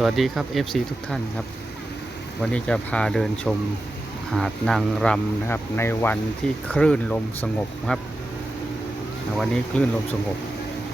สวัสดีครับ FC ทุกท่านครับ วันนี้จะพาเดินชมหาดนางรำนะครับ ในวันที่คลื่นลมสงบครับ วันนี้คลื่นลมสงบ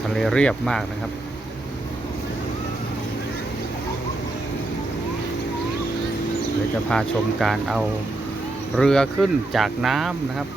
ทะเลเรียบมากนะครับ เดี๋ยวจะพาชมการเอาเรือขึ้นจากน้ำนะครับ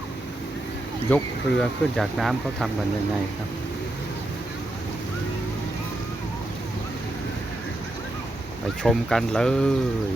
ยกเรือขึ้นจากน้ำเขาทำกันยังไงครับ ไป ชมกันเลย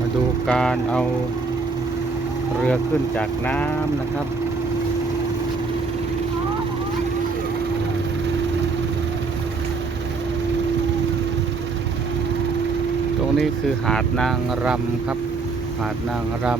มาดู การเอาเรือขึ้นจากน้ำนะครับ ตรงนี้คือหาดนางรำครับ หาดนางรำ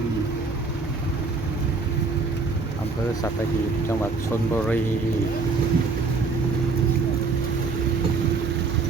อำเภอสัตหีบจังหวัดชนบุรี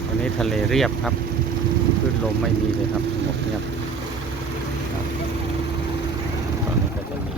วันนี้ทะเลเรียบครับคลื่นลมไม่มีเลยครับสงบเงียบตอนนี้ก็จะมี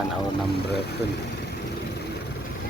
การเอานำเรือขึ้น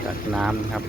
จากน้ำครับ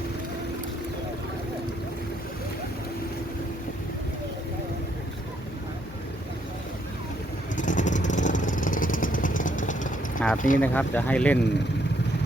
หาดนี้นะครับจะให้เล่น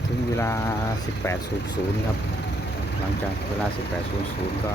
ถึงเวลา 18.00 ครับ หลังจากเวลา 18.00 ก็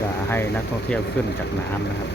จะให้นักท่องเที่ยวขึ้นจากน้ำนะครับ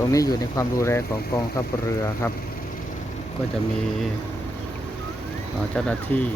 รงนี้อยู่ในความดูแลของกองทัพเรือครับ ก็จะมีเจ้าหน้าที่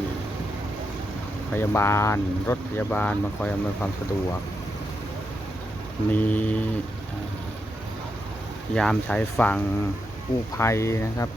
พยาบาล รถพยาบาลมาคอยอำนวยความสะดวก มียามชายฝั่งกู้ภัยนะครับ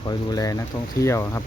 คอยดูแลนักท่องเที่ยวครับ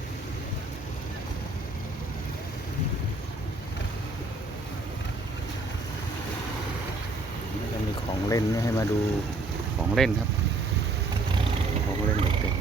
จะมีของเล่นให้มาดู ของเล่นครับ ของเล่นเด็ก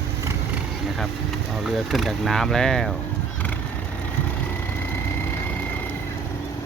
ๆนะครับ เอาเรือขึ้นจากน้ำแล้ว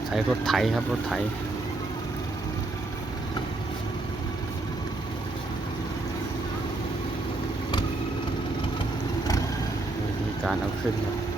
ใช้รถไถครับรถไถมีการเอาขึ้นครับ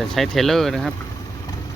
จะใช้เทเลอร์นะครับ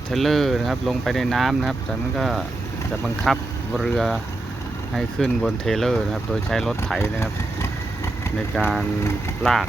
เทเลอร์นะครับลงไปในน้ำนะครับจากนั้นก็จะบังคับเรือให้ขึ้นบนเทเลอร์นะครับ โดยใช้รถไถนะครับ ในการลาก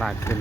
ลากขึ้น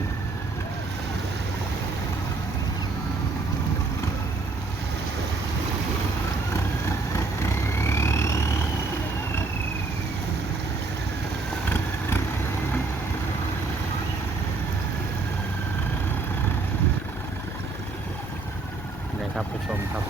ครับผู้ชมครับ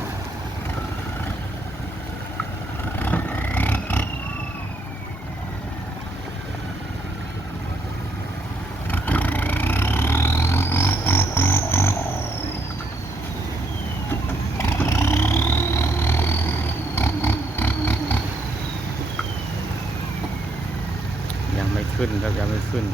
ยังไม่ขึ้นครับ ยังไม่ ขึ้น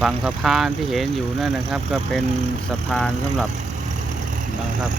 ฝั่งสะพานที่เห็นอยู่นั่นนะครับ ก็เป็นสะพานสำหรับนะครับ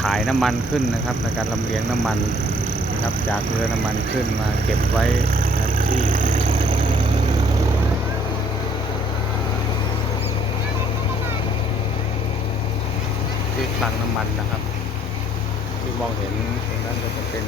ถ่ายน้ำมันขึ้นนะครับในการลำเลียงน้ำมันนะครับจากเรือน้ำมันขึ้นมาเก็บไว้นะครับที่ที่คลังน้ำมันนะครับ ที่ มองเห็นตรงนั้นก็จะเป็น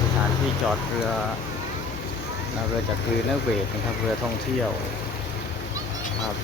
สถานที่จอดเรือเรือจากกรีนและเวทนะครับเรือท่องเที่ยวครับ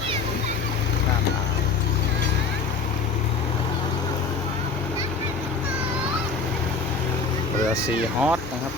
ข้าอ่าวเรือซีฮอสนะครับ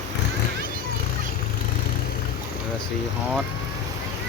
เรือซีฮอส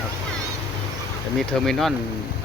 ครับ จะมีเทอร์มินอล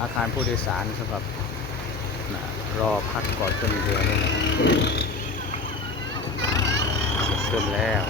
อาคารผู้โดยสารสำหรับนะรอพักก่อนขึ้นเรือนะขึ้นแล้ว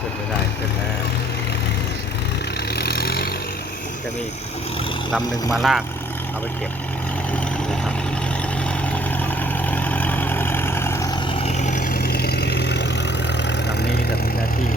ขึ้นไม่ได้ขึ้นแล้วจะมีลำหนึ่งมาลากเอาไปเก็บนะครับลำนี้จะมีหน้าที่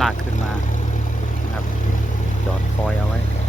ลากขึ้นมานะครับ จอดคอยเอาไว้ ขึ้น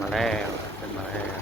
มาแล้วขึ้นมาแล้ว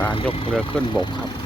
การยกเรือขึ้นบกครับ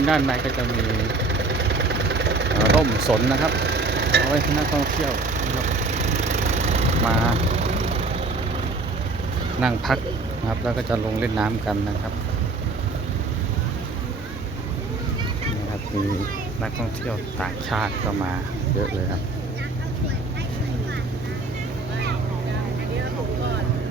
ณด้านในก็จะมีร่มสนนะครับเอาไว้ให้นักท่องเที่ยวนะครับมานั่งพักนะครับ แล้วก็จะลงเล่นน้ำกันนะครับนี่ครับมีนักท่องเที่ยวต่างชาติก็มาเยอะเลยครับ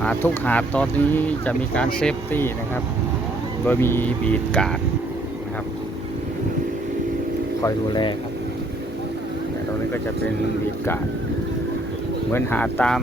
หา ดทุกหาดตอนนี้จะมีการเซฟตี้นะครับ โดยมีบีดการ์ดนะครับ คอยดูแลครับแต่ตรงนี้ก็จะเป็นบีดการ์ดเหมือนหาดตาม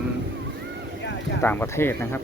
ต่างประเทศนะครับ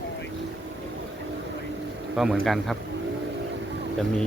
ก็เหมือนกันครับ จะมี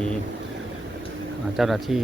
เจ้าหน้าที่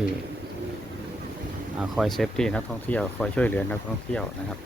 คอยเซฟตี้นักท่องเที่ยว คอยช่วยเหลือนักท่องเที่ยวนะครับ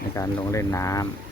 ในการลงเล่นน้ำ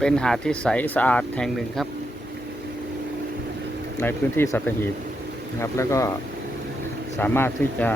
เป็นหาดที่ใสสะอาดแห่งหนึ่งครับ ในพื้นที่สัตหีบนะครับแล้วก็สามารถที่จะ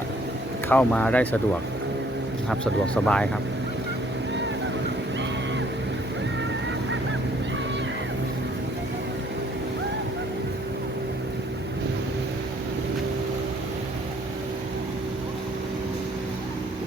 เข้ามาได้สะดวกนะครับสะดวกสบายครับ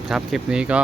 ครับคลิปนี้ก็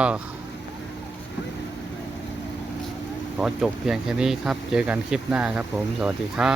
ขอจบเพียงแค่นี้ครับ เจอกันคลิปหน้าครับผม สวัสดีครั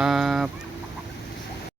บ